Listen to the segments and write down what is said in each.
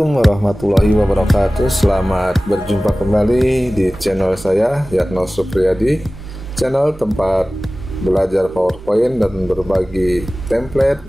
Assalamualaikum warahmatullahi wabarakatuh. Selamat berjumpa kembali di channel saya Yatno Supriyadi. Channel tempat belajar PowerPoint dan berbagi template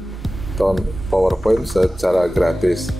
PowerPoint secara gratis.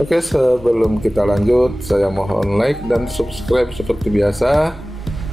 Oke sebelum kita lanjut saya mohon like dan subscribe seperti biasa.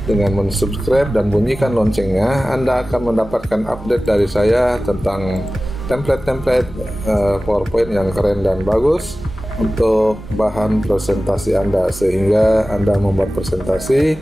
Dengan mensubscribe dan bunyikan loncengnya Anda akan mendapatkan update dari saya tentang template-template uh, PowerPoint yang keren dan bagus untuk bahan presentasi Anda sehingga Anda membuat presentasi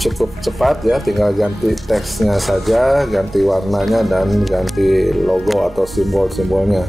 cukup cepat ya tinggal ganti teksnya saja ganti warnanya dan ganti logo atau simbol-simbolnya.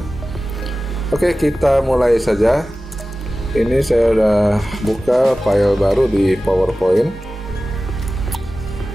Oke kita mulai saja. Ini saya sudah buka file baru di PowerPoint.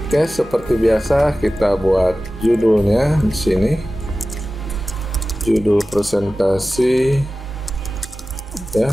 Oke seperti biasa kita buat judulnya di sini. Judul presentasi ya.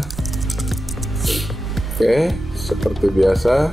Oke seperti biasa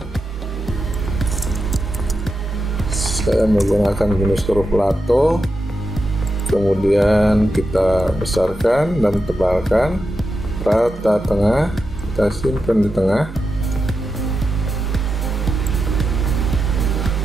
saya menggunakan jenis huruf lato. Kemudian kita besarkan dan tebalkan. Rata tengah kita simpan di tengah.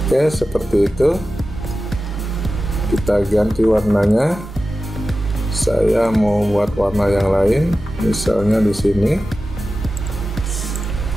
Oke seperti itu. Kita ganti warnanya saya mau buat warna yang lain misalnya di sini.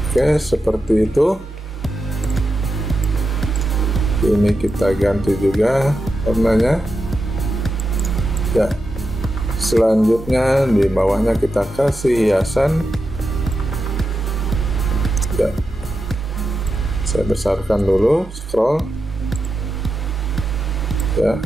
Oke seperti itu. Ini kita ganti juga warnanya. Ya selanjutnya di bawahnya kita kasih hiasan. Ya saya besarkan dulu scroll. Ya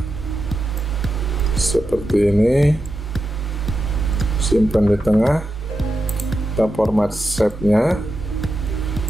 seperti ini. Simpan di tengah. Kita format setnya.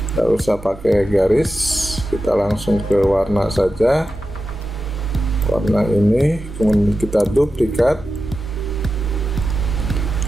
Tidak usah pakai garis. Kita langsung ke warna saja. Warna ini kemudian kita duplikat.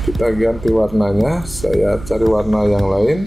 Kita ganti warnanya. Saya cari warna yang lain.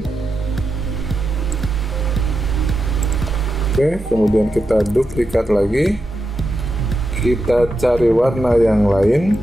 Oke kemudian kita duplikat lagi kita cari warna yang lain.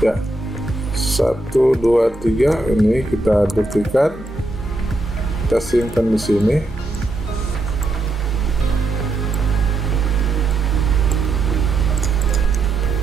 Ya satu dua tiga. Ini kita duplikat kita simpan di sini.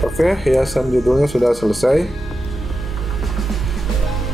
Oke hiasan judulnya sudah selesai.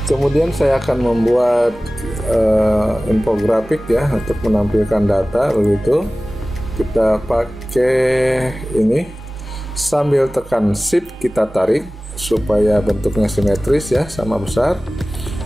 Kemudian saya akan membuat uh, infografik ya untuk menampilkan data begitu. Kita pakai ini. Sambil tekan shift kita tarik supaya bentuknya simetris ya sama besar.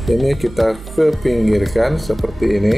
Ini kita ke pinggirkan seperti ini.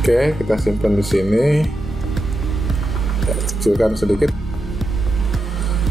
Oke kita simpan di sini. Kecilkan sedikit.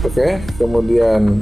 Oke kemudian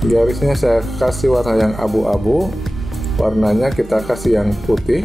garisnya saya kasih warna yang abu-abu warnanya kita kasih yang putih.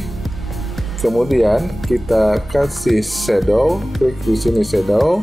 Kemudian kita kasih shadow klik di sini shadow.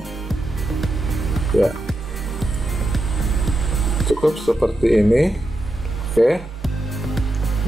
Ya. Cukup seperti ini. Oke.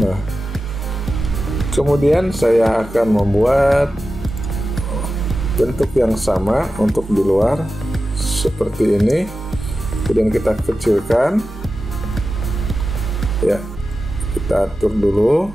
Nah. Kemudian saya akan membuat bentuk yang sama untuk di luar seperti ini. Kemudian kita kecilkan kita atur dulu.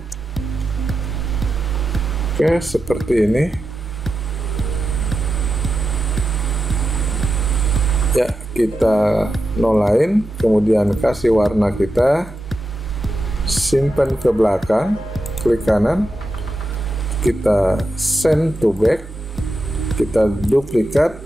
Oke seperti ini. Ya kita nolain kemudian kasih warna kita. Simpan ke belakang klik kanan. Kita send to back. Kita duplikat.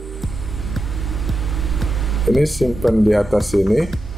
Ini simpan di atas ini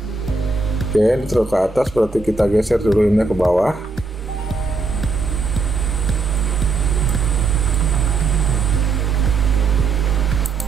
oke ini terus ke atas berarti kita geser dulu ini ke bawah.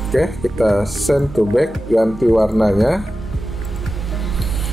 Oke kita send to back ganti warnanya.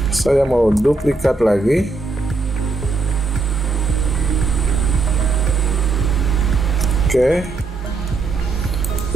Saya mau duplikat lagi. Oke.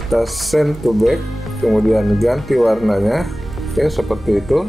Kita send to back kemudian ganti warnanya. Oke seperti itu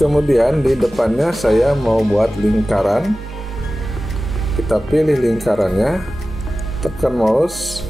kemudian di depannya saya mau buat lingkaran. Kita pilih lingkarannya. Tekan mouse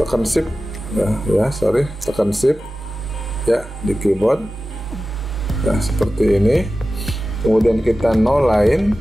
tekan shift. Ya ya sorry tekan shift. Ya di keyboard. Nah seperti ini. Kemudian kita no line.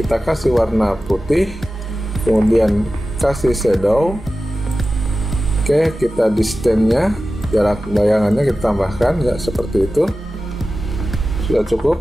Kita kasih warna putih. Kemudian kasih shadow. Oke kita distance jarak bayangannya kita tambahkan ya seperti itu sudah cukup.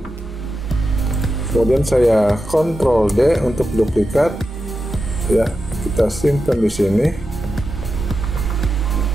Kemudian saya Ctrl D untuk duplikat. Ya kita simpan di sini.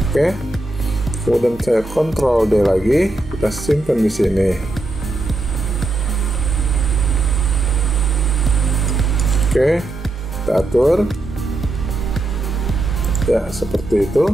Oke. Kemudian saya Ctrl D lagi. Kita simpan di sini. Oke kita atur. Ya seperti itu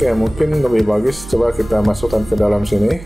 oke mungkin lebih bagus coba kita masukkan ke dalam sini.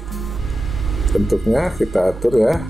Bentuknya kita atur ya.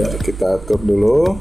Ya kita atur dulu.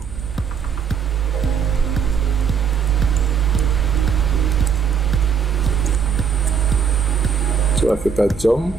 Coba kita zoom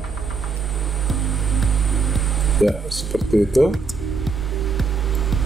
ya seperti itu.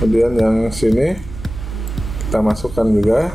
Kemudian yang sini kita masukkan juga.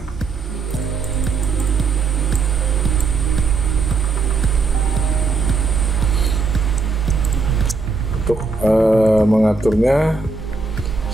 Untuk uh, mengaturnya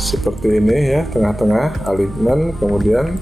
seperti ini ya tengah-tengah alignment kemudian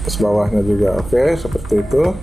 atas bawahnya juga. Oke seperti itu.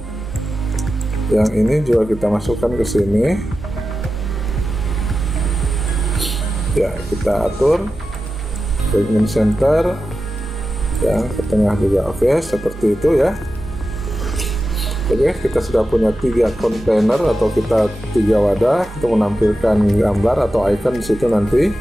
Yang ini juga kita masukkan ke sini. Ya kita atur segment center yang ke tengah juga. Oke okay, seperti itu ya. Oke okay, kita sudah punya tiga kontainer atau kita tiga wadah untuk menampilkan gambar atau icon di situ nanti.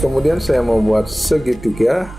Kemudian saya mau buat segitiga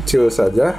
kecil saja.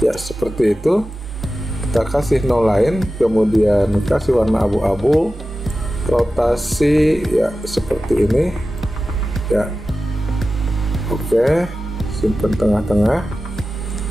Ya seperti itu. Kita kasih no line kemudian kasih warna abu-abu. Rotasi ya seperti ini. Ya. Oke simpan tengah-tengah.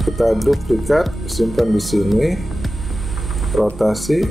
Kita duplikat simpan di sini. Rotasi.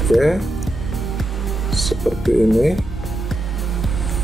Oke. Seperti ini.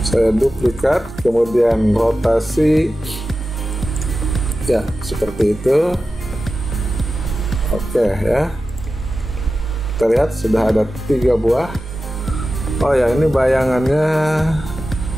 Saya duplikat kemudian rotasi. Ya seperti itu. Oke ya. Kita lihat sudah ada tiga buah. Oh ya ini bayangannya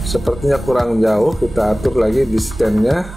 sepertinya kurang jauh kita atur lagi di standnya.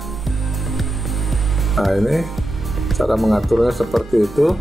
Nah ini cara mengaturnya seperti itu.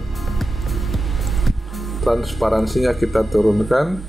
Transparansinya kita turunkan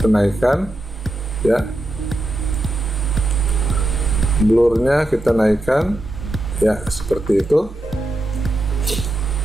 kenaikan ya. Blurnya kita naikkan ya seperti itu.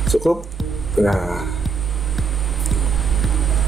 Cukup? Nah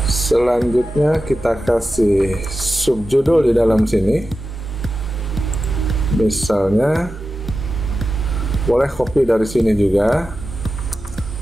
selanjutnya kita kasih subjudul di dalam sini. Misalnya boleh copy dari sini juga.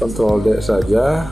Ctrl D saja.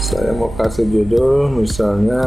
Saya mau kasih judul misalnya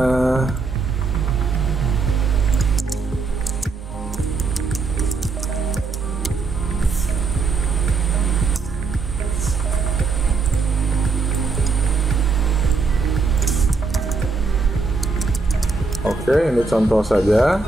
ini contoh saja.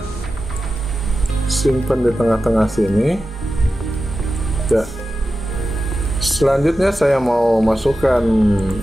Simpan di tengah-tengah sini. Ya. Selanjutnya saya mau masukkan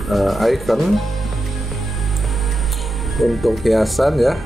uh, icon untuk hiasan ya,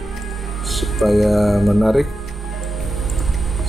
supaya menarik.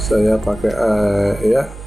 Saya pakai uh, ya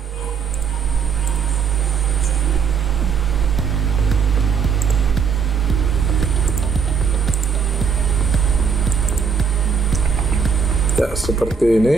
seperti ini.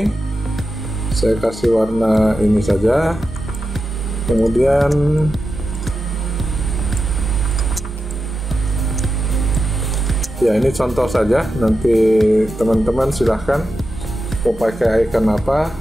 Saya kasih warna ini saja. Kemudian ya ini contoh saja. Nanti teman-teman silahkan mau pakai icon apa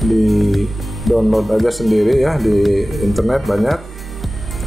di download aja sendiri ya di internet banyak.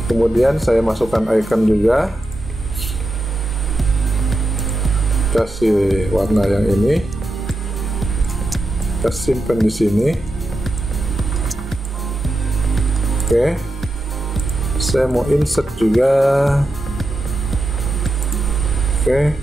Kemudian saya masukkan icon juga. Kasih warna yang ini simpan di sini. Oke. Saya mau insert juga. Oke.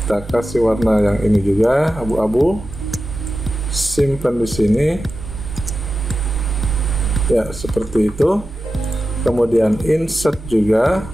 Kita kasih warna yang ini juga abu-abu. Simpan di sini. Ya seperti itu. Kemudian insert juga.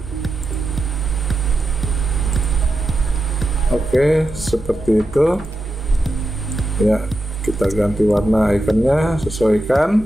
Oke seperti itu. Ya kita ganti warna ikonnya sesuaikan.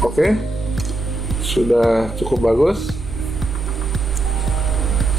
Oke sudah cukup bagus.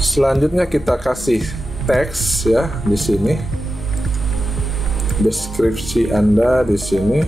Selanjutnya kita kasih teks ya di sini. Deskripsi Anda di sini.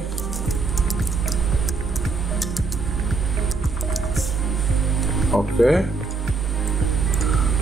Oke.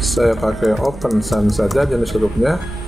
Saya pakai open sun saja jenis hurufnya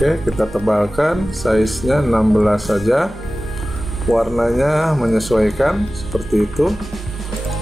oke kita tebalkan size nya 16 saja. Warnanya menyesuaikan seperti itu.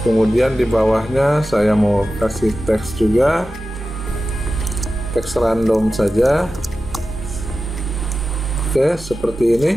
Kemudian di bawahnya saya mau kasih teks juga. Teks random saja. Oke seperti ini.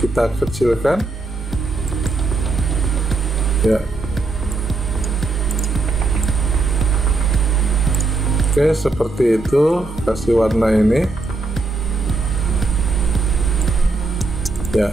Kita kecilkan. Ya oke seperti itu kasih warna ini. Ya.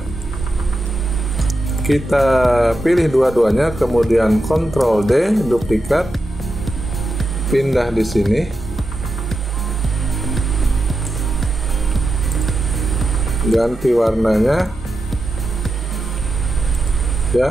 Kita pilih dua-duanya kemudian Ctrl D duplikat pindah di sini. Ganti warnanya. Ya.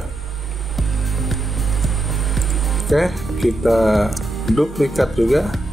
Oke kita duplikat juga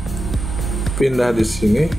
pindah di sini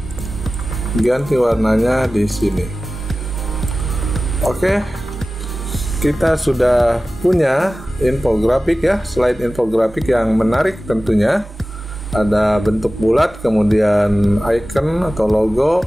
ganti warnanya di sini. Oke kita sudah punya infografik ya slide infografik yang menarik tentunya. Ada bentuk bulat kemudian icon atau logo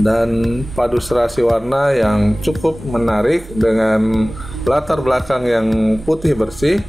dan padu serasi warna yang cukup menarik dengan latar belakang yang putih bersih.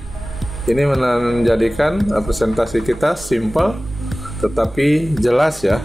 Ini menjadikan presentasi kita simple tetapi jelas ya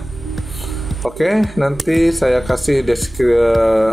Oke, nanti saya kasih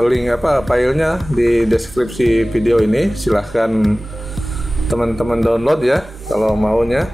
link apa filenya di deskripsi video ini. Silahkan teman-teman download ya kalau maunya.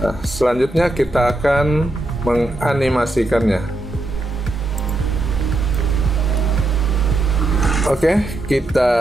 Nah, selanjutnya kita akan menganimasikannya. Oke, kita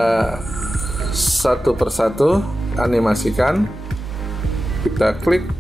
satu persatu animasikan. Kita klik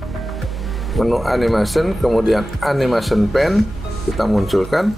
menu animation, kemudian animation pen kita munculkan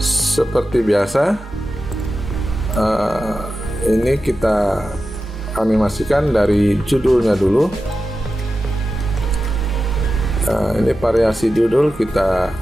seperti biasa. Uh, ini kita animasikan dari judulnya dulu nah, ini variasi judul kita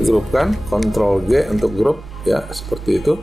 grupkan Ctrl G untuk grup ya seperti itu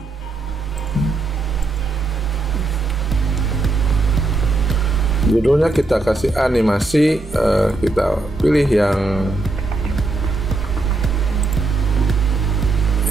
judulnya kita kasih animasi uh, kita pilih yang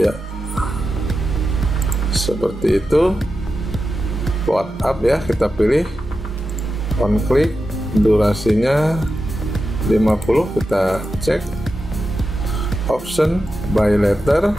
ya seperti itu. Plot up ya kita pilih. On click durasinya 50 kita cek. Option by letter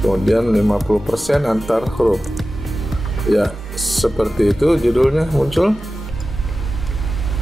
kemudian 50% antar huruf. Ya seperti itu judulnya muncul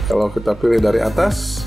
kalau kita pilih dari atas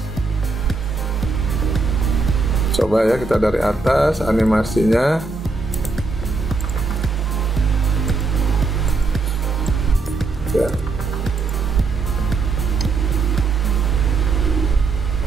coba ya kita dari atas animasinya ya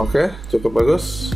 Oke, cukup bagus.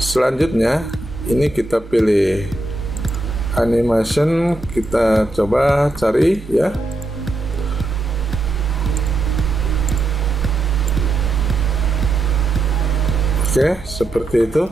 Selanjutnya, ini kita pilih animation, kita coba cari ya. Oke, seperti itu.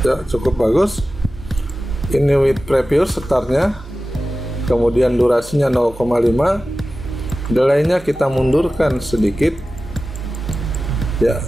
Ya, cukup bagus. Ini with preview startnya, kemudian durasinya 0,5 delaynya kita mundurkan sedikit. Ya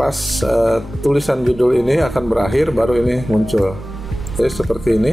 pas uh, tulisan judul ini akan berakhir baru ini muncul. Jadi seperti ini.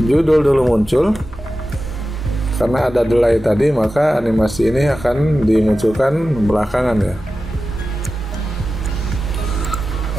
Judul dulu muncul karena ada delay tadi maka animasi ini akan dimunculkan belakangan ya.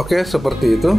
Oke seperti itu.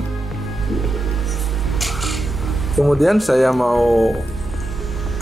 Kemudian saya mau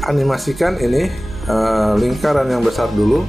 animasikan ini uh, lingkaran yang besar dulu.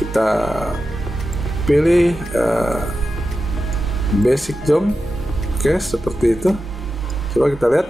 Kita pilih uh, basic jump. Oke seperti itu. Coba kita lihat.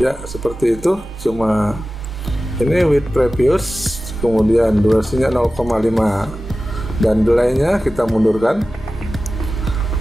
Ya seperti itu. Cuma ini with previous kemudian durasinya 0,5 dan delaynya kita mundurkan.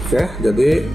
Oke jadi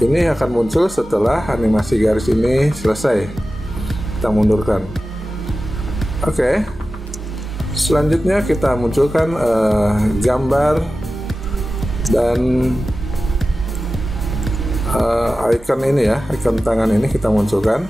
ini akan muncul setelah animasi garis ini selesai. Kita mundurkan. Oke selanjutnya kita munculkan uh, gambar dan uh, icon ini ya icon tangan ini kita munculkan.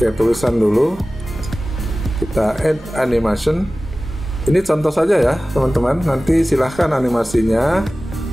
Oke tulisan dulu kita add animation. Ini contoh saja ya teman-teman. Nanti silahkan animasinya.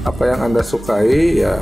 Apa yang anda sukai ya.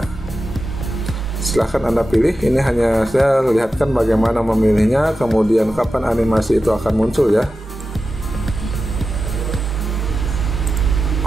Silahkan anda pilih. Ini hanya saya lihatkan bagaimana memilihnya kemudian kapan animasi itu akan muncul ya.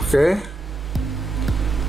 Oke.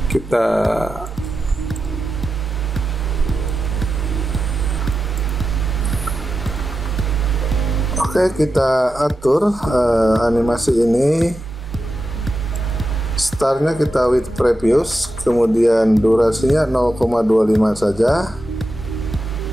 Kita Oke, kita atur uh, animasi ini. Startnya kita with previous, kemudian durasinya 0,25 saja.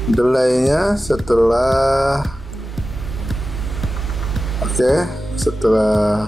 Delaynya setelah Oke, okay, setelah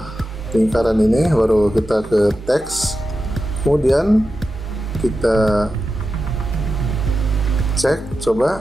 lingkaran ini baru kita ke teks. Kemudian kita cek coba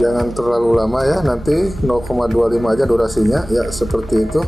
jangan terlalu lama ya nanti 0,25 aja durasinya. Ya seperti itu.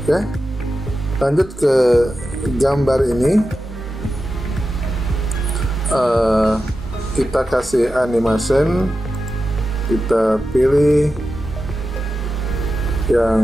Oke. Lanjut ke gambar ini. Uh, kita kasih animation. Kita pilih yang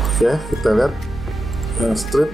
oke kita lihat yang strip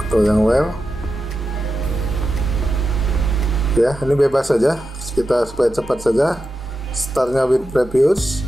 atau yang well ya ini bebas saja. Kita supaya cepat saja. Startnya with previous.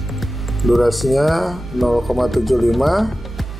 Durasinya 0,75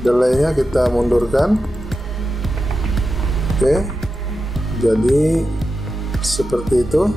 delaynya kita mundurkan. Oke. Jadi seperti itu.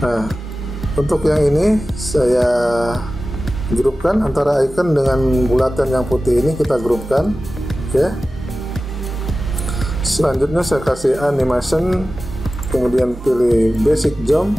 Nah untuk yang ini saya grupkan antara icon dengan bulatan yang putih ini kita grupkan. Oke. Selanjutnya saya kasih animation kemudian pilih basic jump.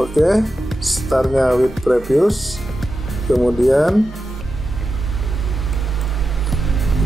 Oke okay. startnya with previous. Kemudian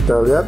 kita lihat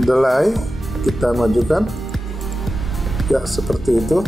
delay kita majukan. Ya seperti itu.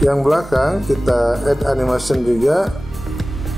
Yang belakang kita add animation juga.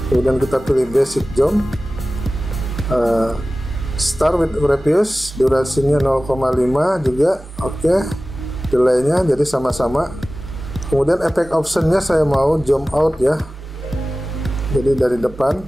Kemudian kita pilih basic jump. Uh, start with previous durasinya 0,5 juga. Oke. okay delaynya jadi sama-sama. Kemudian efek optionnya saya mau jump out ya. Jadi dari depan.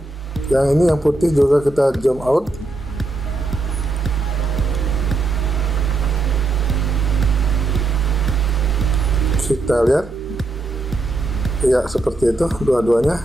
Yang ini yang putih juga kita jump out. Kita lihat. Ya seperti itu dua-duanya.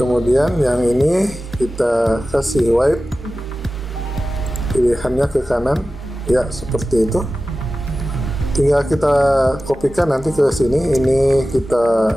Kemudian yang ini kita kasih white pilihannya ke kanan. Ya seperti itu tinggal kita kopikan nanti ke sini. Ini kita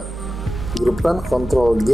grupkan Ctrl G.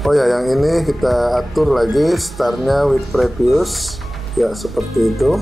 Oh ya yang ini kita atur lagi startnya with previous. Ya seperti itu.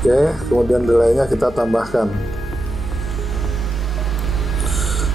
Oke kemudian delaynya kita tambahkan.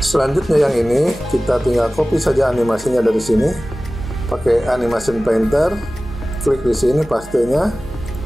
Selanjutnya yang ini kita tinggal copy saja animasinya dari sini pakai animation painter klik di sini pastinya.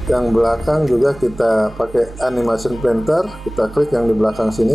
Yang belakang juga kita pakai animation painter kita klik yang di belakang sini.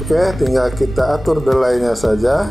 Oke tinggal kita atur delaynya saja.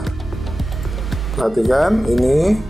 Perhatikan ini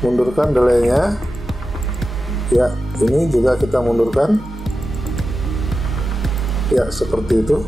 mundurkan delaynya. Ya ini juga kita mundurkan. Ya seperti itu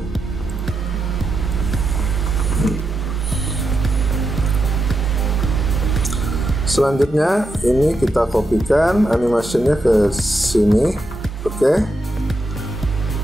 selanjutnya ini kita kopikan animasinya ke sini. Oke. Okay.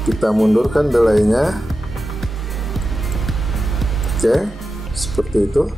kita mundurkan delaynya oke okay. seperti itu.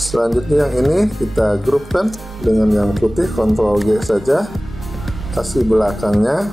Selanjutnya yang ini kita grupkan dengan yang putih Ctrl G saja. Kasih belakangnya.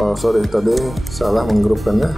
Oh sorry tadi salah menggrupkannya.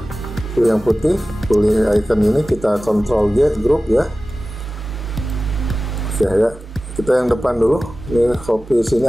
Pilih yang putih pilih icon ini kita Ctrl G grup ya oke ya. Kita yang depan dulu. Ini copy sini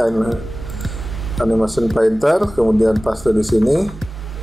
animation painter kemudian paste di sini.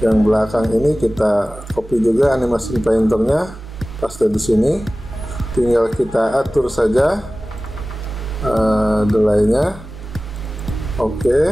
Yang belakang ini kita copy juga animation painternya paste di sini. Tinggal kita atur saja uh, delaynya. Oke. Okay.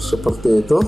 Seperti itu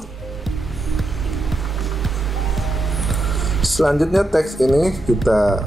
selanjutnya teks ini kita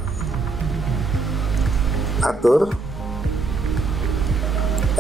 atur.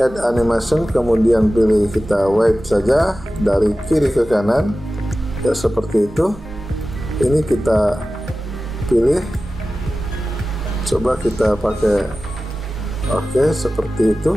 Add animation kemudian pilih kita wipe saja dari kiri ke kanan. Ya seperti itu. Ini kita pilih. Coba kita pakai oke okay, seperti itu.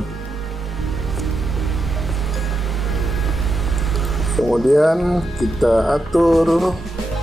Kemudian kita atur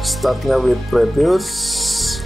startnya with previous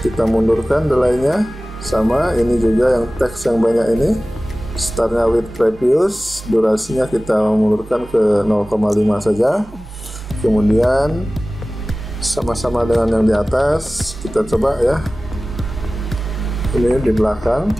kita mundurkan delaynya sama ini juga yang teks yang banyak ini. Startnya with previous durasinya kita mengulurkan ke 0,5 saja. Kemudian sama-sama dengan yang di atas kita coba ya. Ini di belakang.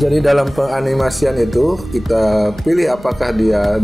Jadi dalam penganimasian itu kita pilih apakah dia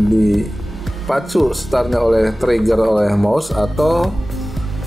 dipacu startnya oleh trigger oleh mouse atau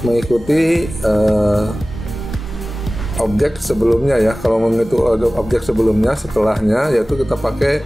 mengikuti uh, objek sebelumnya ya. Kalau menghitung objek sebelumnya setelahnya yaitu kita pakai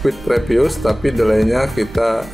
with previous tapi delaynya kita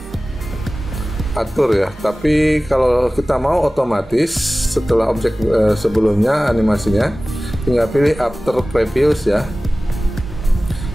atur ya. Tapi kalau kita mau otomatis setelah objek e, sebelumnya animasinya tinggal pilih after previous ya.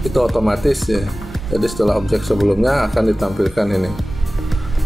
Itu otomatis ya jadi setelah objek sebelumnya akan ditampilkan ini.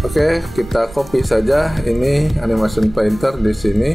Oke kita copy saja. Ini animation painter di sini.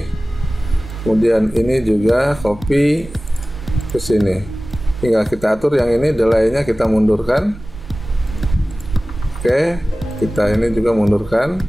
Kemudian ini juga copy ke sini. Tinggal kita atur yang ini delaynya kita mundurkan. Oke kita ini juga mundurkan.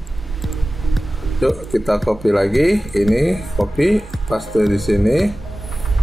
Yuk kita copy lagi. Ini copy paste di sini.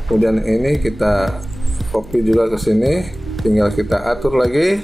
Kemudian ini kita copy juga ke sini tinggal kita atur lagi.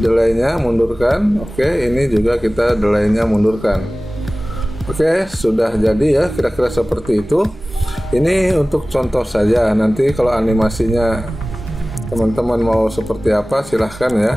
Delaynya mundurkan. Oke ini juga kita delaynya mundurkan. Oke sudah jadi ya kira-kira seperti itu. Ini untuk contoh saja. Nanti kalau animasinya teman-teman mau seperti apa silahkan ya.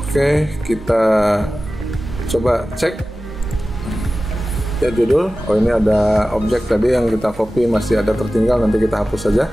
Oke kita coba cek ya judul. Oh ini ada objek tadi yang kita copy masih ada tertinggal nanti kita hapus saja.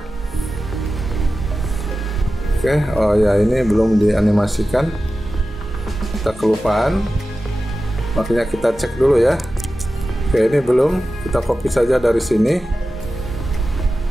Oke oh ya ini belum dianimasikan. Kita kelupaan. Makanya kita cek dulu ya. Oke ini belum. Kita copy saja dari sini.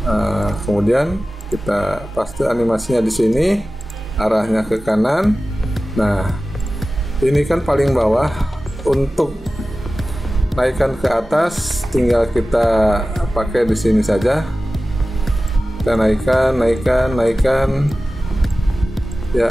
Uh, kemudian kita paste animasinya di sini arahnya ke kanan. Nah ini kan paling bawah untuk naikkan ke atas tinggal kita pakai di sini saja kita naikkan naikkan naikkan ya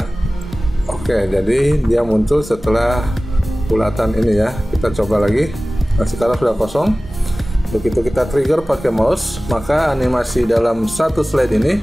Oke, jadi dia muncul setelah bulatan ini ya. Kita coba lagi. Nah, sekarang sudah kosong. Begitu kita trigger pakai mouse, maka animasi dalam satu slide ini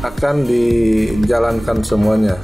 akan dijalankan semuanya.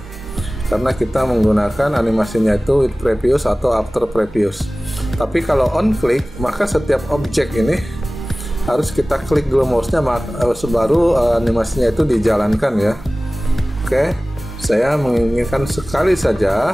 Karena kita menggunakan animasinya itu with previous atau after previous. Tapi kalau on click, maka setiap objek ini harus kita klik dulu mouse-nya eh, baru eh, animasinya itu dijalankan ya. Oke saya menginginkan sekali saja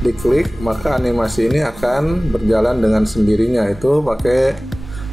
diklik maka animasi ini akan berjalan dengan sendirinya. Itu pakai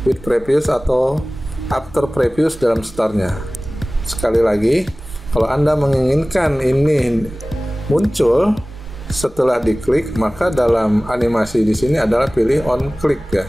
with previous atau after previous dalam startnya sekali lagi kalau anda menginginkan ini muncul setelah diklik maka dalam animasi di sini adalah pilih on click ya.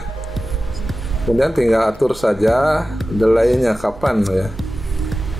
Kemudian tinggal atur saja delaynya kapan ya.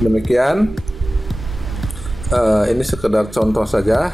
Demikian. Uh, ini sekedar contoh saja.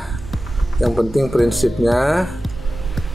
Yang penting prinsipnya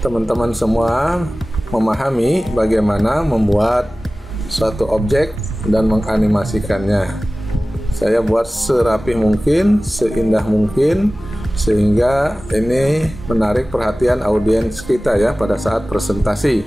teman-teman semua memahami bagaimana membuat suatu objek dan menganimasikannya. Saya buat serapi mungkin seindah mungkin sehingga ini menarik perhatian audiens kita ya pada saat presentasi.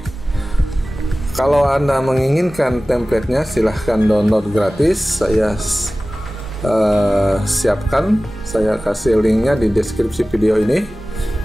Kalau anda menginginkan templatenya silahkan download gratis. Saya uh, siapkan. Saya kasih linknya di deskripsi video ini.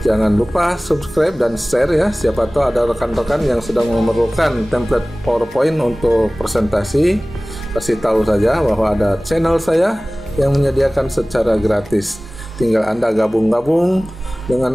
Jangan lupa subscribe dan share ya. Siapa tahu ada rekan-rekan yang sedang memerlukan template powerpoint untuk presentasi. Kasih tahu saja bahwa ada channel saya yang menyediakan secara gratis tinggal anda gabung-gabung dengan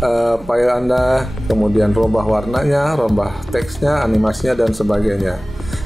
uh, file anda kemudian rombah warnanya rombah teksnya animasinya dan sebagainya.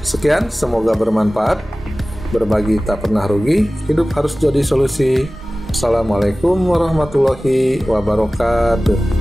Sekian semoga bermanfaat. Berbagi tak pernah rugi. Hidup harus jadi solusi. Assalamualaikum warahmatullahi wabarakatuh